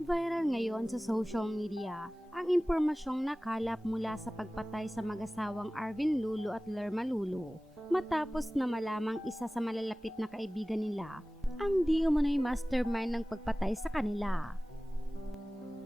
Viral ngayon sa social media ang impormasyong nakalap mula sa pagpatay sa mag-asawang Arvin Lulu at Lerma Lulu matapos na malamang isa sa malalapit na kaibigan nila ang di umano'y mastermind ng pagpatay sa kanila.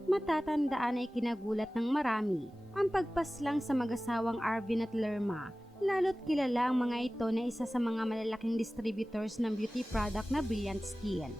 Matatandaan ay kinagulat ng marami ang pagpaslang sa mag-asawang Arvin at Lerma lalo't kilala ang mga ito na isa sa mga malalaking distributors ng beauty product na Brilliant Skin.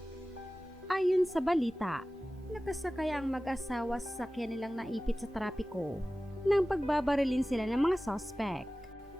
Ayon sa balita, nakasakay ang mag-asawa sa sakyan nilang naipit sa trapiko nang pagbabarilin sila ng mga sospek.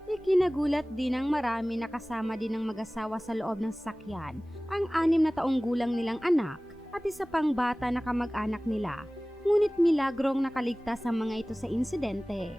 Ikinagulat din ng marami na kasama din ng mag-asawa sa loob ng sasakyan ang anim na taong gulang nilang anak at isa pang bata na kamag-anak nila. Ngunit milagrong nakaligtas ang mga ito sa insidente.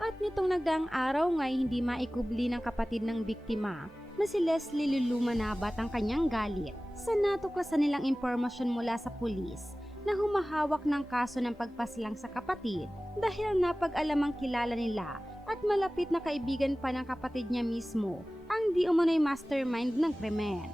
At nitong nagdaang araw nga'y hindi maikubli ng kapatid ng biktima na si Leslie Lulumanabat ang kanyang galit sa natuklasan nilang impormasyon mula sa pulis na humahawak ng kaso ng pagpaslang sa kapatid dahil napag-alamang kilala nila at malapit na kaibigan pa ng kapatid niya mismo ang di umano'y mastermind ng krimen.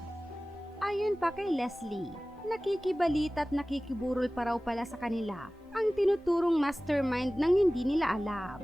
Ayon pa kay Leslie, nakikibalita at nakikiburol pa raw pala sa kanila ang tinuturong mastermind ng hindi nila alam.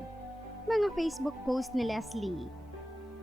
Mga Facebook post ni Leslie,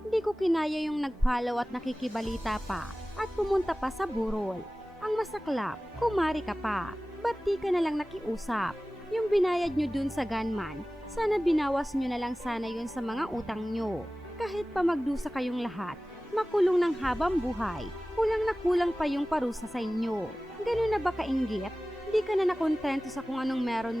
hindi ko kinaya yung nag-follow at nakikibalita pa at pumunta pa sa burol. Ang masaklap, kumari ka pa. Ba't di ka na lang nakiusap? Yung binayad nyo dun sa gunman, sana binawas nyo na lang sana yun sa mga utang nyo. Kahit pa magdusa kayong lahat, makulong ng habang buhay, kulang na kulang pa yung parusa sa inyo. Ganun na ba kainggit? Di ka na nakontento sa kung anong meron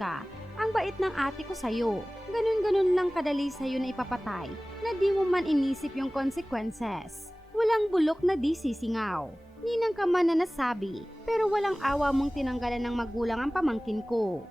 ka. Ang bait ng ate ko sa'yo. Ganun-ganun lang kadali sa'yo na ipapatay na di mo man inisip yung consequences. Walang bulok na di sisingaw. Ninang ka man na nasabi, pero walang awa mong tinanggalan ng magulang ang pamangkin ko.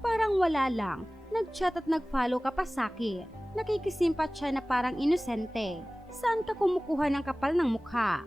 Parang wala lang, nag-chat at nag-follow ka pa sa'kin. Nakikisimpat siya na parang inosente. Saan ka kumukuha ng kapal ng mukha?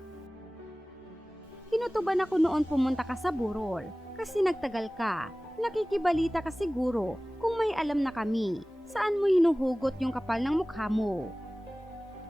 Kinutuban ako noon pumunta ka sa burol kasi nagtagal ka. Nakikibalita ka siguro kung may alam na kami. Saan mo hinuhugot yung kapal ng mukha mo?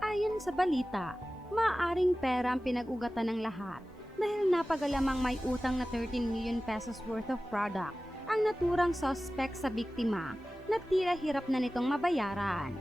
Ayon sa balita, maaaring pera ang pinag-ugatan ng lahat dahil napagalamang may utang na 13 million pesos worth of product ang naturang suspect sa biktima na tila hirap na nitong mabayaran.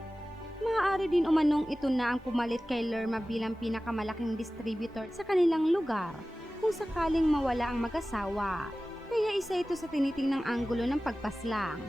Maaari din umanong ito na ang pumalit kay Lerma bilang pinakamalaking distributor sa kanilang lugar kung sakaling mawala ang mag-asawa. Kaya isa ito sa tinitingnang anggulo ng pagpaslang.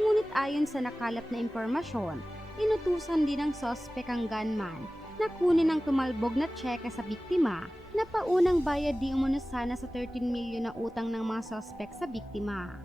Ngunit ayon sa nakalap na impormasyon, inutusan din ng sospek ang gunman na kunin ang tumalbog na tseke sa biktima na paunang bayad di umano sana sa 13 milyon na utang ng mga sospek sa biktima.